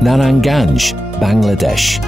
Narayanganj, Bangladesh.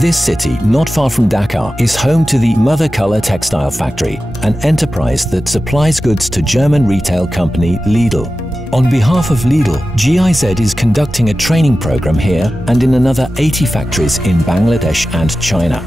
This city, not far from Dhaka, is home to the Mother Color Textile Factory, an enterprise that supplies goods to German retail company Lidl. On behalf of Lidl, GIZ is conducting a training program here and in another 80 factories in Bangladesh and China.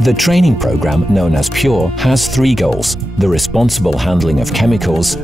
The training program, known as PURE, has three goals the responsible handling of chemicals,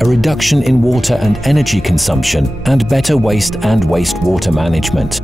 a reduction in water and energy consumption, and better waste and wastewater management.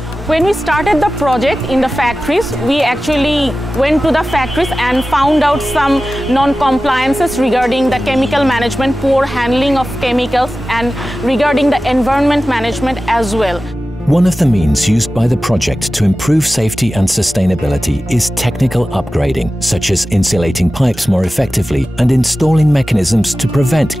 When we started the project in the factories, we actually went to the factories and found out some non-compliances regarding the chemical management, poor handling of chemicals and regarding the environment management as well. One of the means used by the project to improve safety and sustainability is technical upgrading, such as insulating pipes more effectively and installing mechanisms to prevent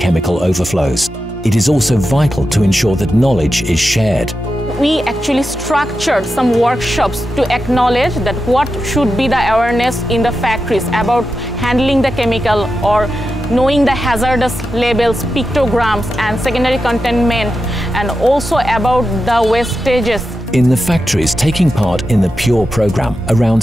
chemical overflows. It is also vital to ensure that knowledge is shared. We actually structured some workshops to acknowledge that what should be the awareness in the factories about handling the chemical or knowing the hazardous labels, pictograms and secondary containment and also about the wastages. In the factories taking part in the PURE program, around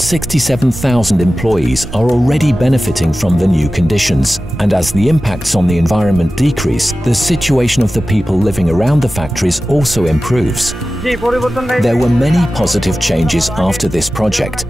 67,000 employees are already benefiting from the new conditions. And as the impacts on the environment decrease, the situation of the people living around the factories also improves. There were many positive changes after this project.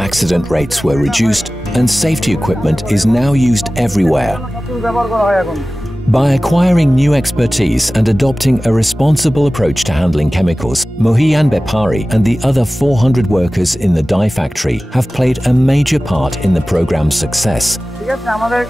Accident rates were reduced and safety equipment is now used everywhere. By acquiring new expertise and adopting a responsible approach to handling chemicals, Mohiyan Bepari and the other 400 workers in the dye factory have played a major part in the program's success.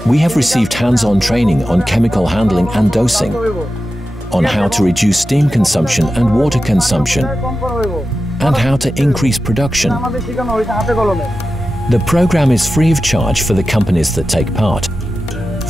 We have received hands-on training on chemical handling and dosing, on how to reduce steam consumption and water consumption, and how to increase production. The program is free of charge for the companies that take part,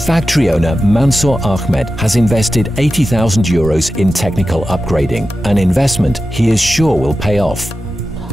Factory owner Mansour Ahmed has invested 80,000 euros in technical upgrading, an investment he is sure will pay off.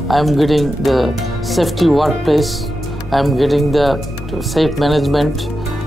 I am getting the safety workplace, I am getting the safe management,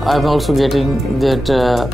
I am also getting that uh,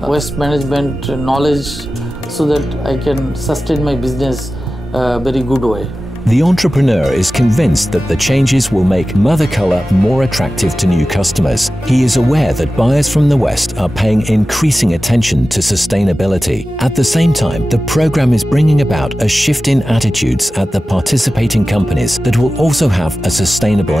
waste management knowledge so that I can sustain my business uh, very good way. The entrepreneur is convinced that the changes will make Mother Color more attractive to new customers. He is aware that buyers from the West are paying increasing attention to sustainability. At the same time, the program is bringing about a shift in attitudes at the participating companies that will also have a sustainable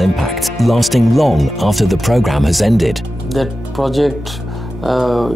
impact, lasting long after the program has ended. That project uh,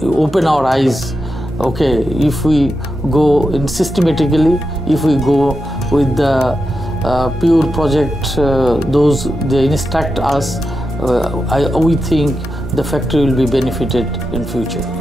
open our eyes okay if we go in systematically if we go with the uh, pure project uh, those they instruct us uh, I, we think the factory will be benefited in future